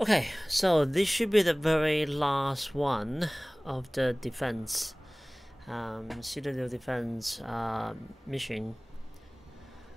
Okay, so this should be the very last one of the defense, um, Citadel defense uh, mission.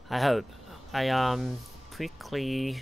I hope. I um quickly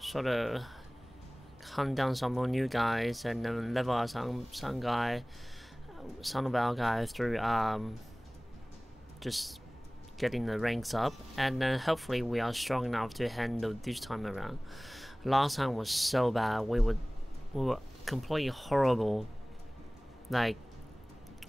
sort of hunt down some more new guys and then level some some guy, some of our guys through um just getting the ranks up, and then hopefully we are strong enough to handle this time around. Last time was so bad. We were we were completely horrible. Like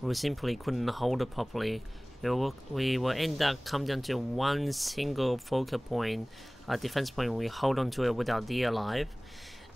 we simply couldn't hold it properly. We will, we will end up come down to one single focal point, a defense point. We hold on to it with our dear life,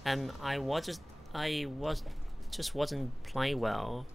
and I was just I was just wasn't playing well.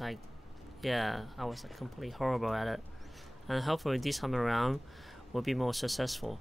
Like yeah, I was like, completely horrible at it. And hopefully this time around we'll be more successful.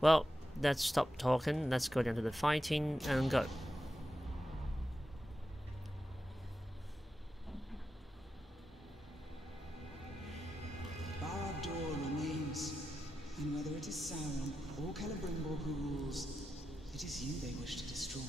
Well, let's stop talking. Let's go down to the fighting and go. Barad-dûr remains, and whether it is Sauron or Celebrimbor who rules, it is you they wish to destroy.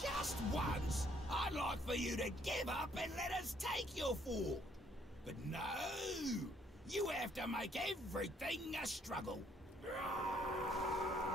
Just once, I'd like for you to give up and let us take your fort. But no, you have to make everything a struggle. Roar!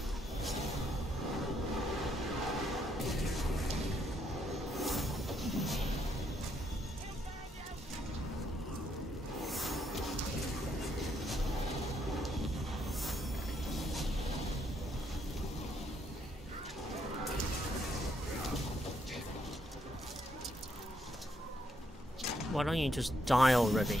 Why don't you just die already?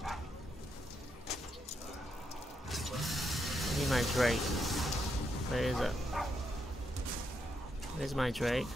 I need my Drake. Where is it? Where's my Drake?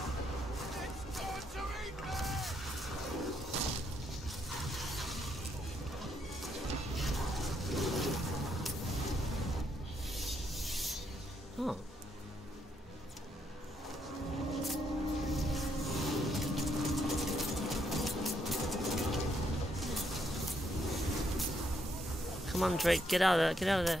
Come on, Drake, get out of there, get out of there.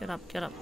Get up, get up.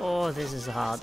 Oh, this is hard.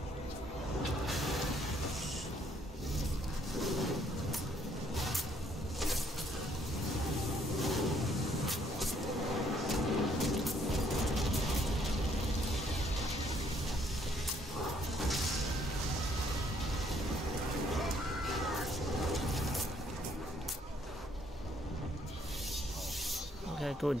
Good.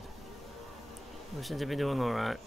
We seem to be doing alright.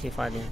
Keep fighting.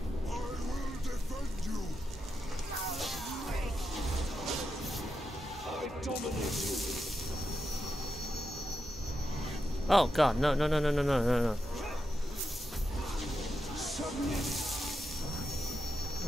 Oh god, no, no, no, no, no, no, no, no.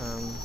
Um.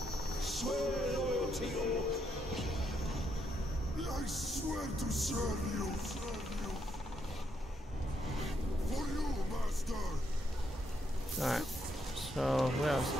I swear to serve you. Serve you. For you, master. Alright. So, where else?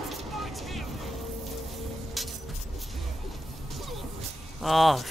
Oh,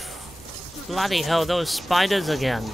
bloody hell, those spiders again.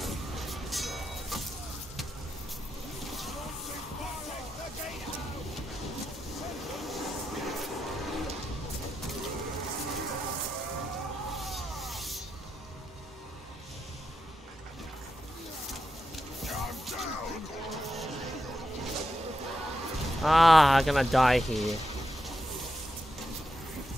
Ah, I'm gonna die here.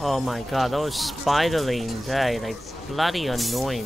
Oh my god, those spiderlings, hey, like bloody annoying.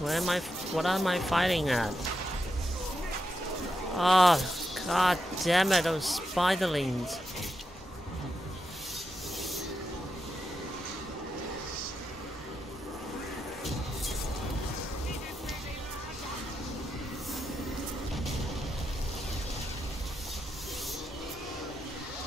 Where am I? What am I fighting at? Oh, god damn it, those spiderlings.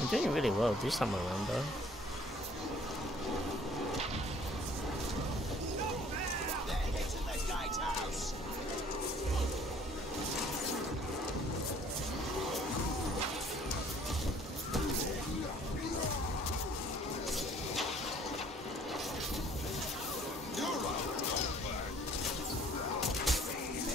I'm doing really well this time around though.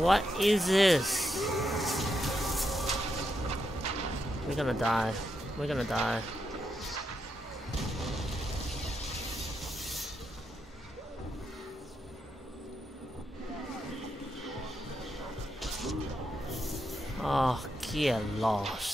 What is this? We're gonna die. We're gonna die. Ah, oh, get lost.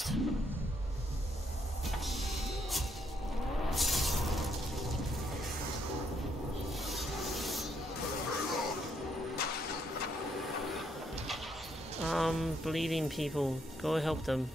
Bleeding people. Go help them.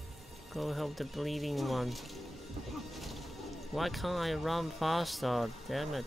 Go help the bleeding one. Why can't I run faster? Damn it.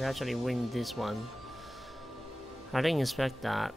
We actually win this one. I didn't expect that.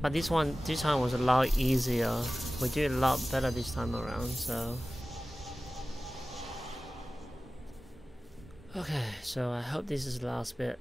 But this one, this time was a lot easier. We did a lot better this time around, so. Okay, so I hope this is the last bit.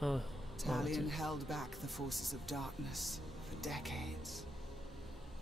Oh, Talion held back the forces of darkness for decades.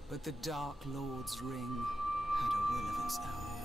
But the Dark Lord's ring had a will of its own.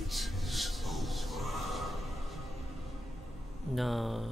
It is over. no.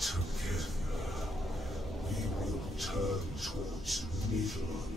Together, we will turn towards Middle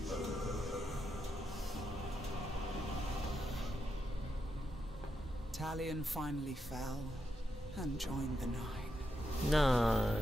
Talion finally fell and joined the Nine. No.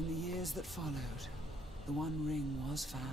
In the years that followed, the One Ring was found.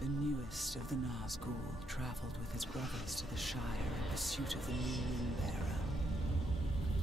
The newest of the Nazgul traveled with his brothers to the Shire in pursuit of the new Ring Bearer.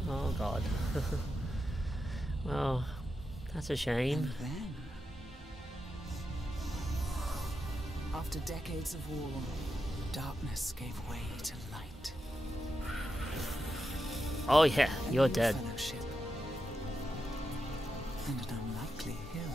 Oh god. well, that's a shame. And then, after decades of war, darkness gave way to light. Oh yeah, you're dead. Fellowship. And an unlikely hero.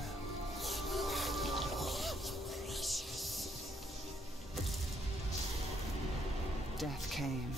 Death came.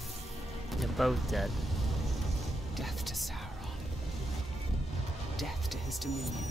They're both dead. Death to Sauron. Death to his dominion.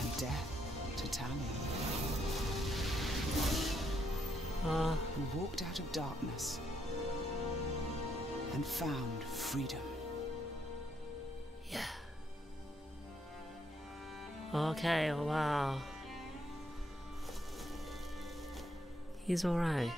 And death to Talion, Uh, who walked out of darkness and found freedom. Okay, wow. He's alright.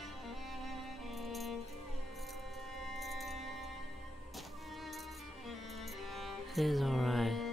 He's alright.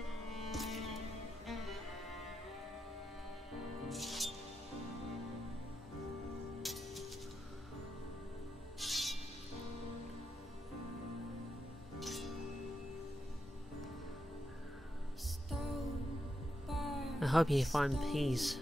Hope he find peace.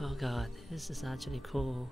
Oh god, this is actually cool.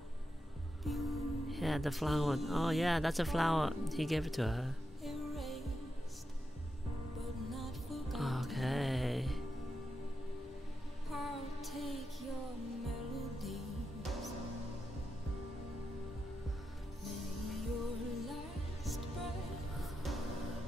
Yeah, the flower. Oh yeah, that's a flower. He gave it to her.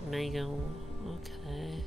Megan. Okay.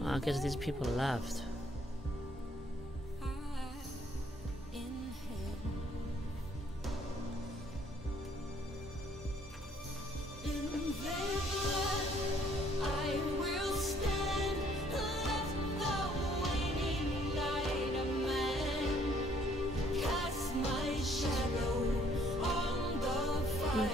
Well, I guess these people left.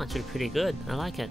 Actually pretty good. I like it.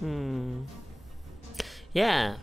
Hmm. Yeah,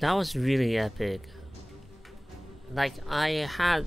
that was really epic. Like I had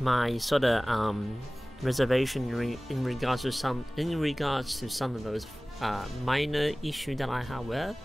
my sort of um reservation in, re- in regards to some in regards to some of those uh, minor issue that I have with,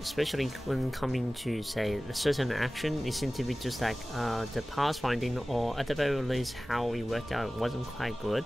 especially when coming to say a certain action, it seemed to be just like uh, the pathfinding or at the very least how it worked out wasn't quite good.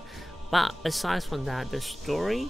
But aside from that, the story,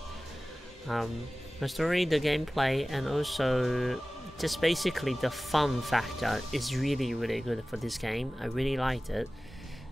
um, the story, the gameplay, and also just basically the fun factor is really really good for this game. I really liked it.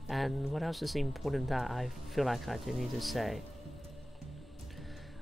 And what else is important that I feel like I need to say?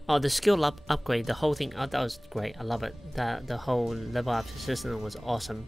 Oh, the skill up upgrade, the whole thing, oh, that was great. I love it. The the whole level up system was awesome.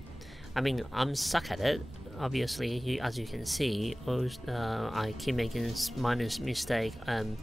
I mean, I'm suck at it. Obviously, as you can see, uh, I keep making minor mistake. Um,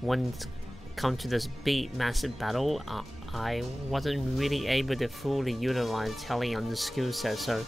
when come to this big massive battle, uh, I wasn't really able to fully utilize Talion skill set. So,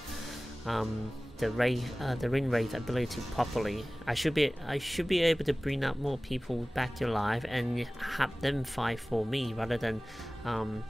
um, the rate, uh, the ring rate ability properly. I should be, I should be able to bring up more people back to life and have them fight for me rather than, um,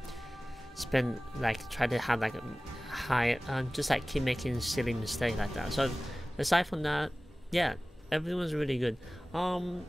spend like try to have like a high, uh, just like keep making silly mistake like that. So, aside from that, yeah, everyone's really good. Um,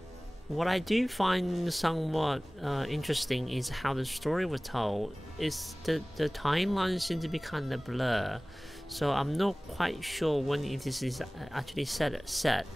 what I do find somewhat uh, interesting is how the story was told. Is the the timeline seems to be kind of blur so I'm not quite sure when it is actually set. Set.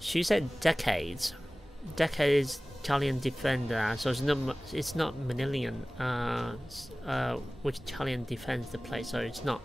She said decades, decades Talion defender. So it's not it's not Manilian, uh, uh, which Talion defends the place. So it's not.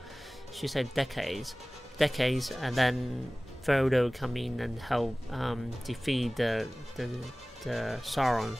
She said decades, decades, and then Frodo come in and help um, defeat the the the Sauron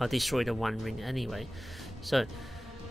or destroy the One Ring anyway. So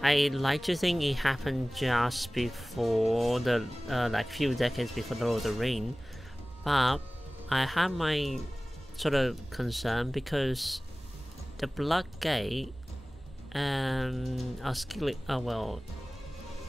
I like to think it happened just before the uh, like few decades before the Lord of the Ring, but I have my sort of concern because the Blood Gate and Osgiliath, uh, well,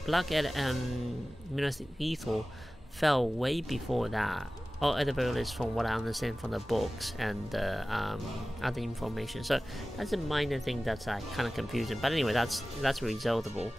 Blood Gate and Minas Ithil fell way before that or at the very least from what I understand from the books and uh, um, other information. So that's a minor thing that's uh, kind of confusing. But anyway, that's that's resolvable.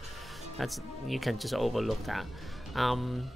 That's you can just overlook that. Um,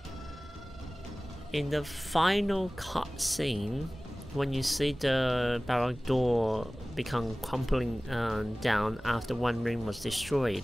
in the final cut scene, when you see the Barad-dûr become crumbling uh, down after one ring was destroyed,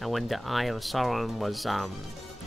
and when the Eye of Sauron was um,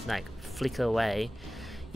like flicker away,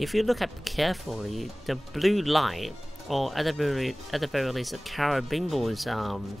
if you look at carefully, the blue light, or at the very, at the very least, Celebrimbor's um,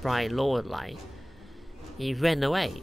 bright lord light, he ran away.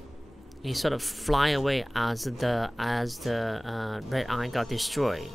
He sort of fly away as the as the uh, red eye got destroyed.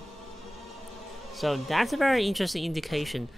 So that's a very interesting indication.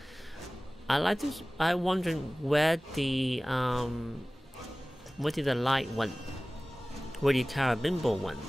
I like to. I wondering where the um, where did the light went? Where did Celebrimbor went?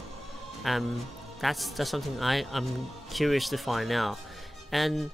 Um, that's that's something I I'm curious to find out. And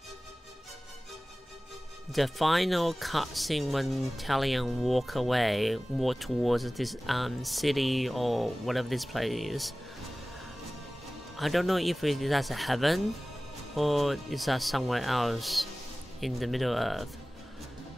the final cutscene when Talion walk away, walk towards this um city or whatever this place is. I don't know if it, that's a heaven or is that somewhere else in the Middle Earth.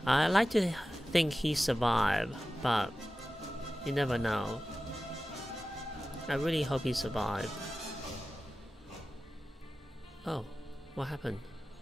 I like to think he survived, but you never know. I really hope he survived. Oh, what happened?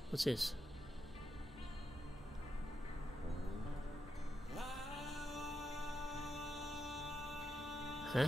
What's this? Huh?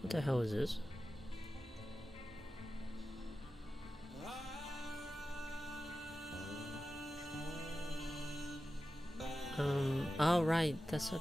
What the hell is this? Um, oh right, that's a...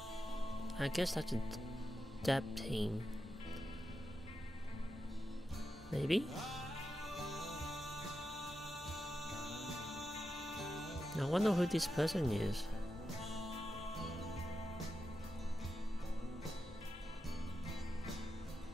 I guess that's a depth team. Maybe? I wonder who this person is.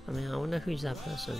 I mean, I wonder who's that person.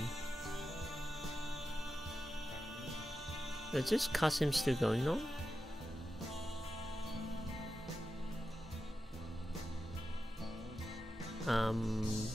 Is this cutscene still going on? Um,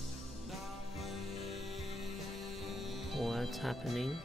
happening.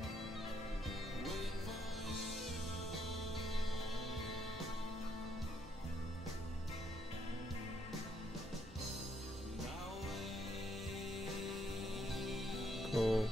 Cool.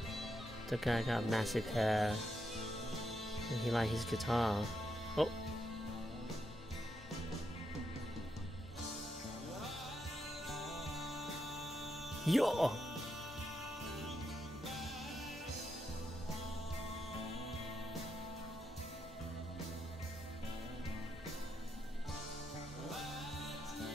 The guy got massive hair. And he like his guitar. Oh!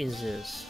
Is this?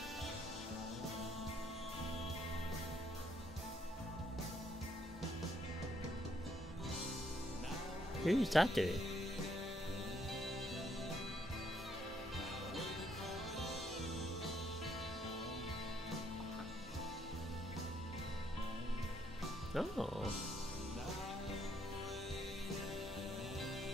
Who is that dude?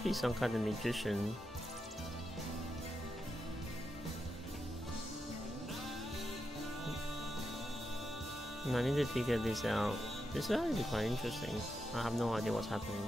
Must be some kind of magician. And I need to figure this out. This is actually quite interesting. I have no idea what's happening.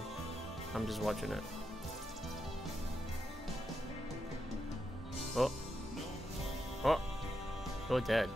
I'm just watching it. Oh. Oh. You're dead.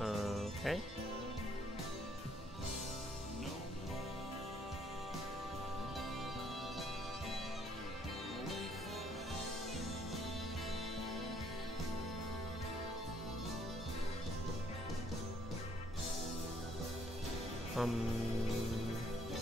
Okay. Um.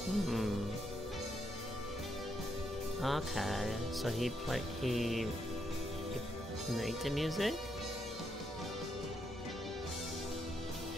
Hmm. Okay, so he play he, he made the music.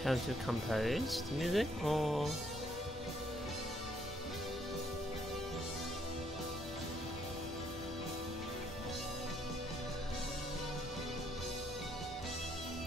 To compose the music, or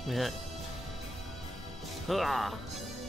yeah. Hurrah!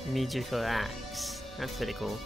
Musical acts. That's pretty cool.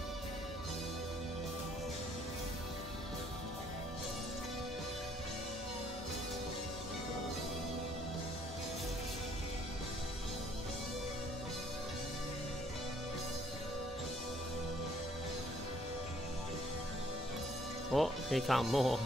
He more.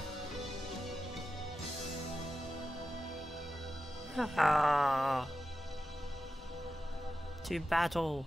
To battle!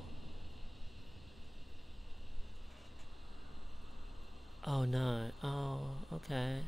Oh no. Oh, okay.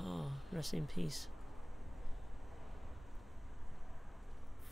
Oh, rest in peace.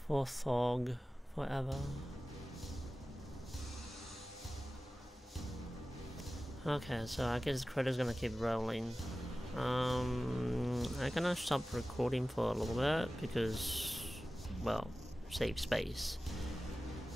Forthog forever. Okay, so I guess the credits gonna keep rolling. Um, I'm gonna stop recording for a little bit because, well, save space.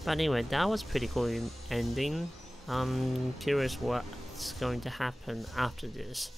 But anyway, that was pretty cool ending. I'm curious what's going to happen after this.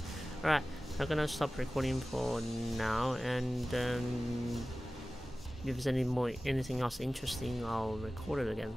Alright, I'm gonna stop recording for now, and um, if there's any more anything else interesting, I'll record it again.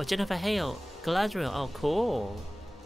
Oh, Jennifer Hale, Galadriel. Oh, cool.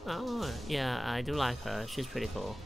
Oh, yeah, I do like her. She's pretty cool.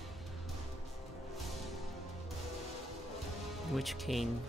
Witch King,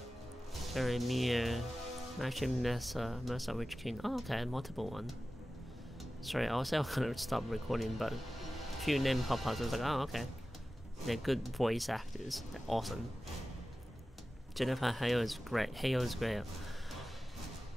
Jeremiah, actually Mesa, Mesa Witch King. Oh, okay, multiple one. Sorry, I was gonna stop recording, but a few name pop ups. I was like, oh, okay. They're good voice actors. They're awesome. Jennifer Hale is great. Hale is great.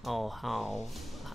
Oh, how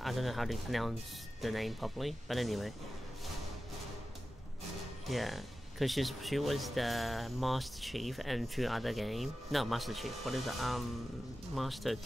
I don't know how to pronounce the name properly, but anyway. Yeah, because she's she was the Master Chief and few other game. No, Master Chief. What is it? Um, Master.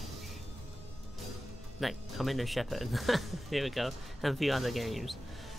Like Commander Shepard. Here we go. And a few other games.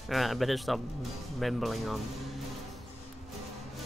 Alright, I better stop rambling on.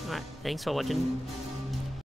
Alright, thanks for watching.